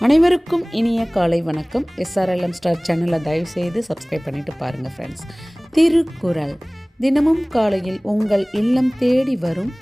அனைவருக்கும் இனிய காலை வணக்கம். எஸ்ஆர்எல்எம் ஸ்டார் சேனலை தயவு செய்து சப்ஸ்கிரைப் பண்ணிட்டு பாருங்கள் ஃப்ரெண்ட்ஸ் திருக்குறள். தினமும் காலையில் உங்கள் இல்லம் தேடி வரும்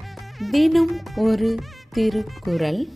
தினம் ஒரு திருக்குறள்.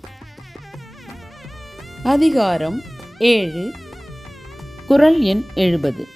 அதிகாரம் ஏழு. குறள் எண் எழுபது.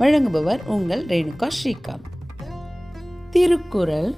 வழங்குபவர் உங்கள் ரேணுகா ஸ்ரீகாந்த். திருக்குறள்.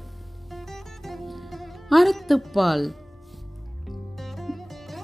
அறத்துப்பால்.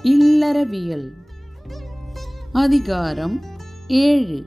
இல்லறவியல். அதிகாரம் ஏழு.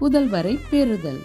புதல்வரை பெறுதல்.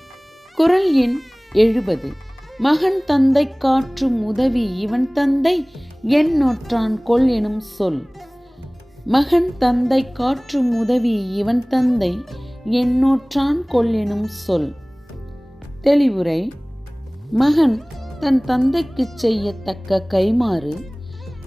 குரல் எண் எழுபது. மகன் தந்தை காற்றும் உதவி இவன் தந்தை என் நொற்றான் கொள் எனும் சொல். மகன் தந்தை காற்றும் உதவி இவன் தந்தை எண்ணோற்றான் கொள் எனும் சொல். தெளிவுரை. மகன் தன் தந்தைக்கு செய்யத்தக்க கைமாறு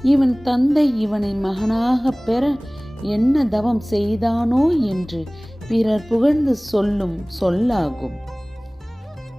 இவன் தந்தை இவனை மகனாக பெற என்ன தவம் செய்தானோ என்று பிறர் புகழ்ந்து சொல்லும் சொல்லாகும்.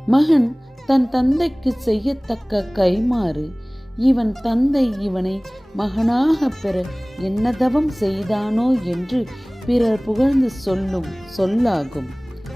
மகன் தன் தந்தைக்கு செய்யத்தக்க கைமாறு இவன் தந்தை இவனை மகனாக பெற என்ன தவம் செய்தானோ என்று பிறர் புகழ்ந்து சொல்லும் சொல்லாகும்.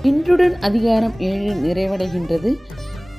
இன்றுடன் அதிகாரம் ஏழு நிறைவடைகின்றது.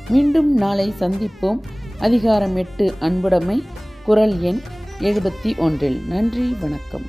மீண்டும் நாளை சந்திப்போம். அதிகாரம் எட்டு அன்புடைமை. குரல் எண் எழுபத்தி ஒன்றில். நன்றி வணக்கம்.